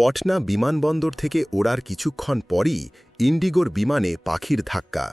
পটনা বিমানবন্দর থেকে ওড়ার কিছুক্ষণ পরই ইন্ডিগোর বিমানে পাখির ধাক্কা।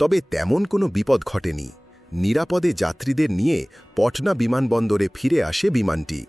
তবে তেমন কোনো বিপদ ঘটেনি। নিরাপদে যাত্রীদের নিয়ে পটনা বিমানবন্দরে ফিরে আসে বিমানটি।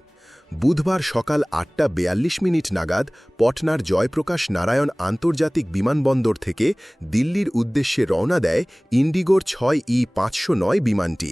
বুধবার সকাল আটটা বেয়াল্লিশ মিনিট নাগাদ পটনার জয়প্রকাশ নারায়ণ আন্তর্জাতিক বিমানবন্দর থেকে দিল্লির উদ্দেশ্যে রওনা দেয় ইন্ডিগোর ছয় ই পাঁচশো নয় বিমানটি।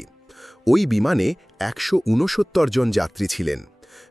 ওই বিমানে একশো উনসত্তর জন যাত্রী ছিলেন।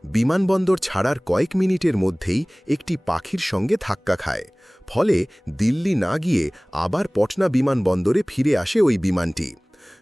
বিমানবন্দর ছাড়ার কয়েক মিনিটের মধ্যেই একটি পাখির সঙ্গে ধাক্কা খায়। ফলে দিল্লি না গিয়ে আবার পটনা বিমানবন্দরে ফিরে আসে ওই বিমানটি।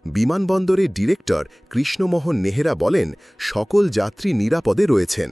বিমানবন্দরের ডিরেক্টর কৃষ্ণমোহন নেহেরা বলেন, সকল যাত্রী নিরাপদে রয়েছেন।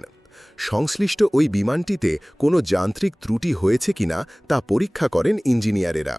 সংশ্লিষ্ট ওই বিমানটিতে কোনো যান্ত্রিক ত্রুটি হয়েছে কিনা তা পরীক্ষা করেন ইঞ্জিনিয়ারেরা।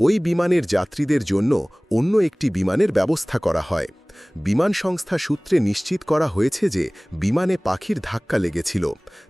ওই বিমানের যাত্রীদের জন্য অন্য একটি বিমানের ব্যবস্থা করা হয়। বিমান সংস্থা সূত্রে নিশ্চিত করা হয়েছে যে বিমানে পাখির ধাক্কা লেগেছিল,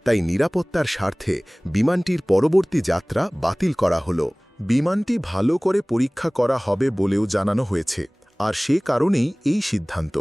তাই নিরাপত্তার স্বার্থে বিমানটির পরবর্তী যাত্রা বাতিল করা হলো। বিমানটি ভালো করে পরীক্ষা করা হবে বলেও জানানো হয়েছে, আর সে কারণেই এই সিদ্ধান্ত।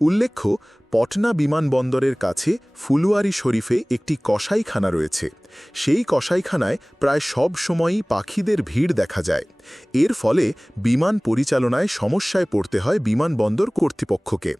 উল্লেখ্য পটনা বিমানবন্দরের কাছে ফুলুয়ারি শরীফে একটি কসাইখানা রয়েছে। সেই কসাইখানায় প্রায় সব সময়ই পাখিদের ভিড় দেখা যায়। এর ফলে বিমান পরিচালনায় সমস্যায় পড়তে হয় বিমানবন্দর কর্তৃপক্ষকে।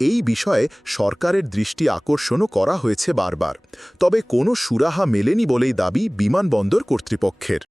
এই বিষয়ে সরকারের দৃষ্টি আকর্ষণও করা হয়েছে বারবার। তবে কোনো সুরাহা মেলেনি বলেই দাবি বিমানবন্দর কর্তৃপক্ষের।